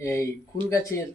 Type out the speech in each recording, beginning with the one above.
এই কুল গাছের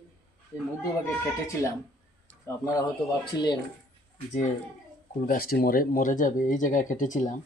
এই মধ্যভাগে কেটেছিলাম। তো আপনারা হয়তো ভাবছিলেন যে কুল গাছটি মরে মরে যাবে, এই জায়গায় কেটেছিলাম।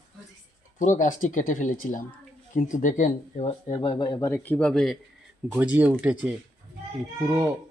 পুরো গাছটি কেটে ফেলেছিলাম। কিন্তু দেখেন, এবার এবার কীভাবে গজিয়ে উঠেছে। এই পুরো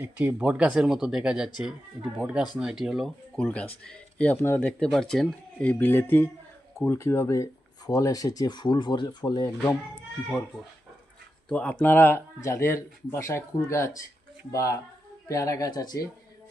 একটি বট গাছের মতো দেখা যাচ্ছে। এটি বট গাছ নয়, এটি হলো কুল গাছ। এই আপনারা দেখতে পাচ্ছেন, এই বিলেতি কুল কীভাবে ফল এসেছে, ফলে- ফলে একদম ভরপুর। তো আপনারা যাদের বাসায় কুল গাছ বা পেয়ারা গাছ আছে,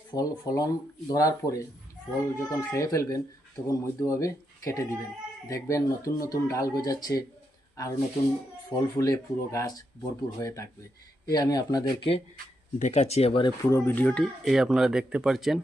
ফল, ফলন ধরার পরে ফল যখন খেয়ে ফেলবেন, তখন মধ্যভাবে কেটে দিবেন। দেখবেন নতুন নতুন ডাল গজাচ্ছে আর নতুন ফল ফুলে পুরো গাছ ভরপুর হয়ে থাকবে। এই আমি আপনাদেরকে দেখাচ্ছি এবারে পুরো ভিডিওটি। এই আপনারা দেখতে পাচ্ছেন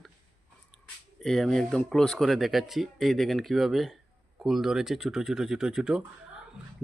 এই আমি একদম ক্লোজ করে দেখাচ্ছি। এই দেখেন কীভাবে কুল ধরেছে, ছোটো ছোটো ছোটো ছোটো।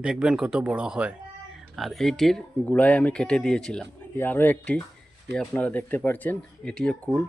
দেখবেন কত বড় হয়। আর এইটির গুড়ায় আমি কেটে দিয়েছিলাম। এই আরও একটি, এই আপনারা দেখতে পাচ্ছেন এটিও কুল।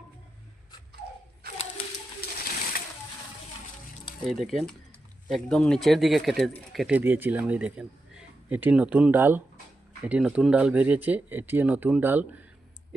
এই দেখেন, একদম নিচের দিকে কেটে কেটে দিয়েছিলাম, এই দেখেন। এটি নতুন ডাল, এটি নতুন ডাল বেরিয়েছে, এটিও নতুন ডাল,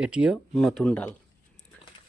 এটিও নতুন ডাল।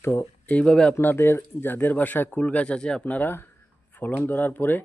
তো এইভাবে আপনাদের, যাদের বাসায় কুল গাছ আছে, আপনারা ফলন ধরার পরে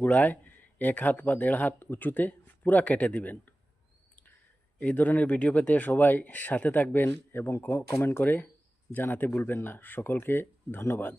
গুড়ায় এক হাত বা দেড় হাত উঁচুতে পুরা কেটে দিবেন। এই ধরনের ভিডিও পেতে সবাই সাথে থাকবেন এবং কমেন্ট করে জানাতে ভুলবেন না। সকলকে ধন্যবাদ।